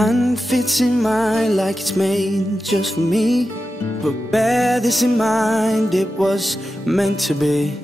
hand fits in mine like it's made just for me. But bear this in mind, it was meant to be.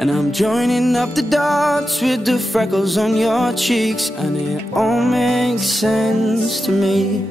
And I'm joining up the dots with the freckles on your cheeks, and it all makes sense to me.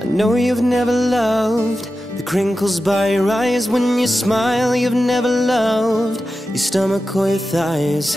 I know you've never loved the crinkles by your eyes when you smile. You've never loved your stomach or your thighs.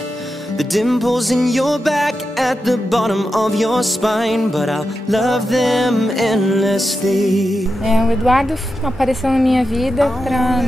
The dimples in your back at the bottom of your spine, but I'll love them endlessly. É, o Eduardo apareceu na minha vida para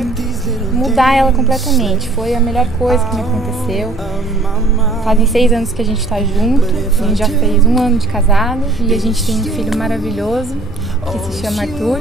mudar ela completamente. Foi a melhor coisa que me aconteceu. Fazem seis anos que a gente está junto, a gente já fez um ano de casado e a gente tem um filho maravilhoso que se chama Arthur,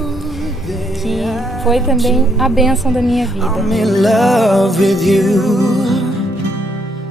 que foi também a bênção da minha vida. I'm in love with you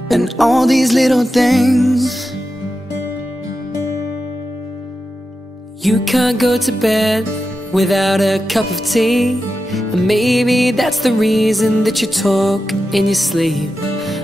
and all these little things. You can't go to bed without a cup of tea. And maybe that's the reason that you talk in your sleep.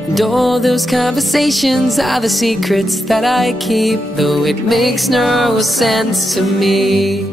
And all those conversations are the secrets that I keep, though it makes no sense to me.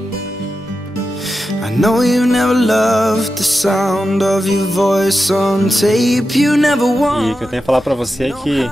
I know you never loved the sound of your voice on tape. You never E o want. que eu tenho a falar pra você é que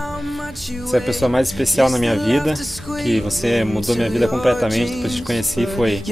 você é a pessoa mais especial na minha vida, que você mudou minha vida completamente depois que te conheci, foi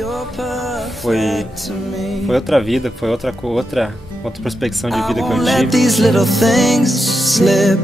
foi foi outra vida, foi outra outra outra prospecção de vida que eu tive. these little things slip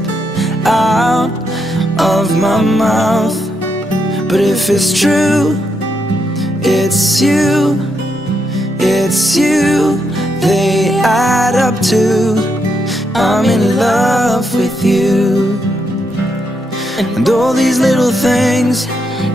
out of my mouth. But if it's true, it's you, it's you. They add up to I'm in love with you. And all these little things.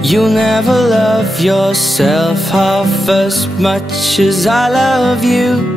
You'll never love yourself half as much as I love you.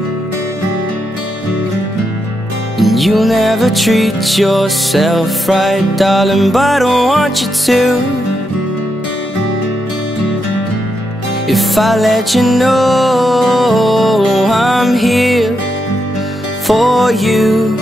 You'll never treat yourself right, darling, but I don't want you to. If I let you know I'm here for you.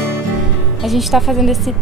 A gente está fazendo esse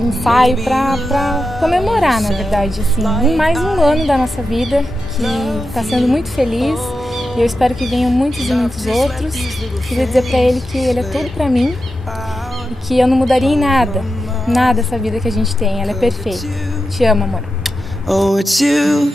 ensaio para comemorar, na verdade, assim, mais um ano da nossa vida que está sendo muito feliz. E eu espero que venham muitos e muitos outros. Queria dizer para ele que ele é tudo para mim e que eu não mudaria em nada, nada essa vida que a gente tem. Ela é perfeita. Te amo, amor. Oh, it's you,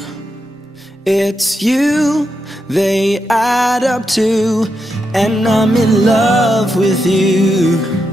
it's you. They add up to, and I'm in love with you.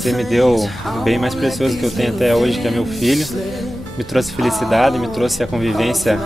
Você me deu o bem mais precioso que eu tenho até hoje, que é meu filho. Me trouxe felicidade, me trouxe a convivência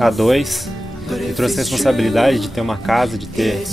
a dois, me trouxe a responsabilidade de ter uma casa, de ter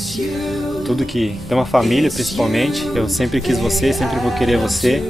tudo que. ter uma família principalmente. Eu sempre quis você, sempre vou querer você.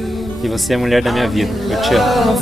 E você é a mulher da minha vida. Eu te amo.